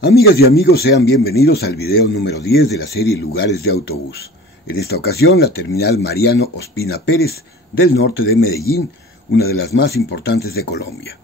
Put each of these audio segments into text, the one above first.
Amigas y amigos, sean bienvenidos al video número 10 de la serie Lugares de Autobús. En esta ocasión, la terminal Mariano Ospina Pérez del norte de Medellín, una de las más importantes de Colombia.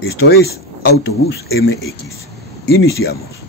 Esto es Autobús MX. Iniciamos.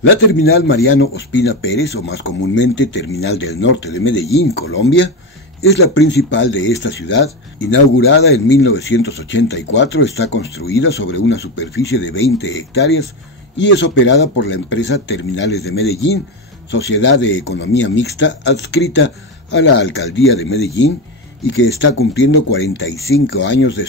La terminal Mariano Ospina Pérez, o más comúnmente Terminal del Norte de Medellín, Colombia, es la principal de esta ciudad. Inaugurada en 1984, está construida sobre una superficie de 20 hectáreas y es operada por la empresa Terminales de Medellín, sociedad de economía mixta adscrita a la alcaldía de Medellín y que está cumpliendo 45 años de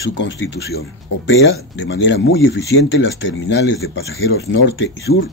su constitución. Opera de manera muy eficiente las terminales de pasajeros norte y sur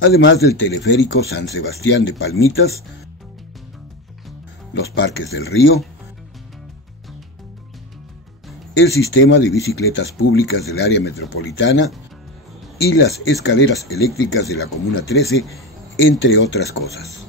además del teleférico San Sebastián de Palmitas, los parques del río, el sistema de bicicletas públicas del área metropolitana y las escaleras eléctricas de la Comuna 13, entre otras cosas.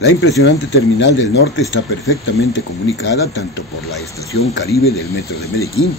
La impresionante terminal del norte está perfectamente comunicada tanto por la estación Caribe del Metro de Medellín,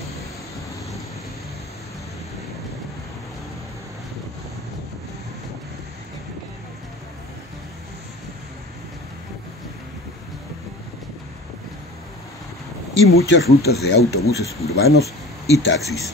y muchas rutas de autobuses urbanos y taxis.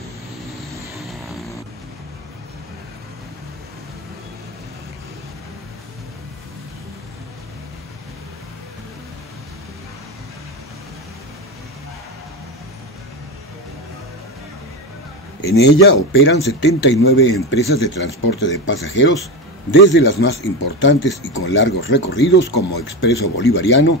En ella operan 79 empresas de transporte de pasajeros, desde las más importantes y con largos recorridos como Expreso Bolivariano,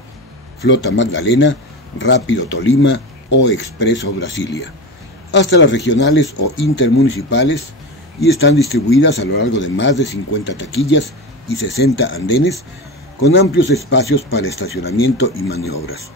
Flota Magdalena, Rápido Tolima o Expreso Brasilia, hasta las regionales o intermunicipales y están distribuidas a lo largo de más de 50 taquillas y 60 andenes con amplios espacios para estacionamiento y maniobras,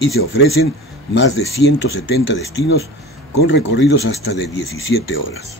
y se ofrecen más de 170 destinos con recorridos hasta de 17 horas.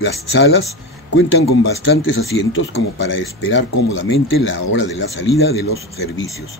Las salas cuentan con bastantes asientos como para esperar cómodamente la hora de la salida de los servicios.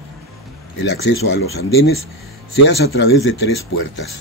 El acceso a los andenes se hace a través de tres puertas,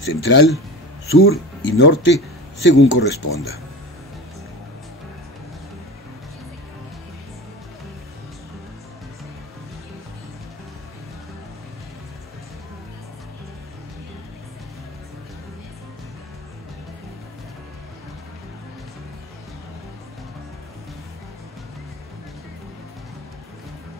central, sur y norte, según corresponda.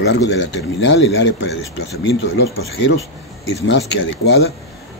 Lo largo de la terminal, el área para desplazamiento de los pasajeros es más que adecuada,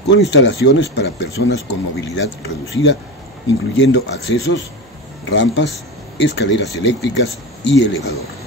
con instalaciones para personas con movilidad reducida, incluyendo accesos, rampas, escaleras eléctricas y elevador.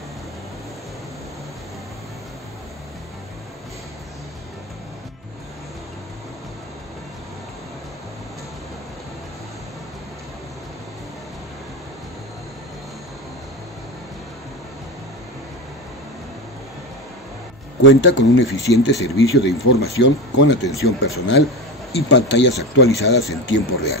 Cuenta con un eficiente servicio de información con atención personal y pantallas actualizadas en tiempo real.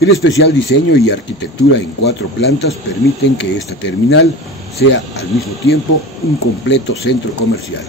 El especial diseño y arquitectura en cuatro plantas permiten que esta terminal sea al mismo tiempo un completo centro comercial.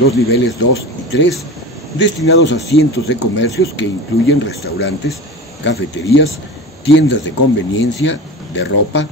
Los niveles 2 y 3, destinados a cientos de comercios que incluyen restaurantes, cafeterías, tiendas de conveniencia, de ropa,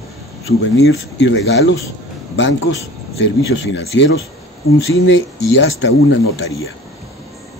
souvenirs y regalos, bancos, servicios financieros, un cine y hasta una notaría.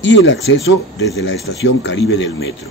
Y el acceso desde la estación Caribe del metro.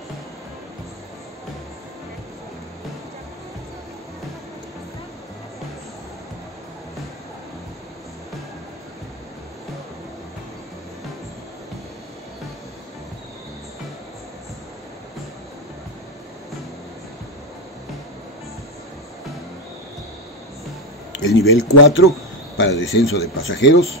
El nivel 4 para descenso de pasajeros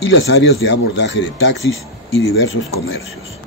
y las áreas de abordaje de taxis y diversos comercios.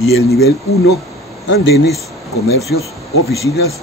Y el nivel 1, andenes, comercios, oficinas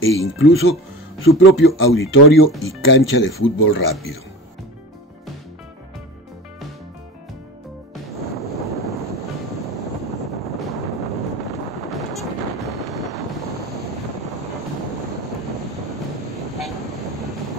e incluso su propio auditorio y cancha de fútbol rápido.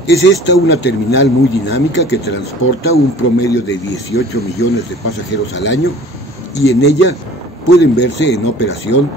Es esta una terminal muy dinámica que transporta un promedio de 18 millones de pasajeros al año y en ella pueden verse en operación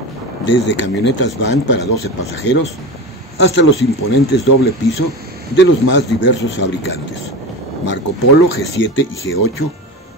desde camionetas van para 12 pasajeros hasta los imponentes doble piso de los más diversos fabricantes. Marco Polo G7 y G8,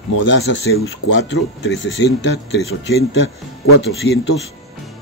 Modasa Zeus 4, 360, 380, 400,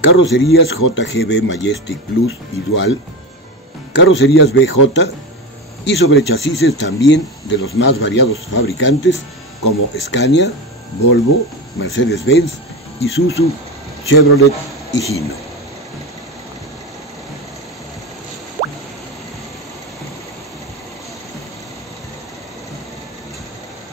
carrocerías JGB Majestic Plus y Dual, carrocerías BJ y sobre chasis también de los más variados fabricantes como Scania, Volvo, Mercedes-Benz, Isuzu, Chevrolet y Hino.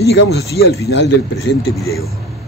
Y llegamos así al final del presente video.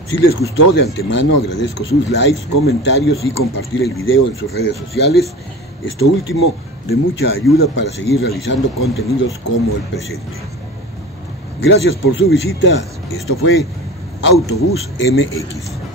Si les gustó de antemano agradezco sus likes, comentarios y compartir el video en sus redes sociales. Esto último de mucha ayuda para seguir realizando contenidos como el presente. Gracias por su visita. Esto fue Autobús MX.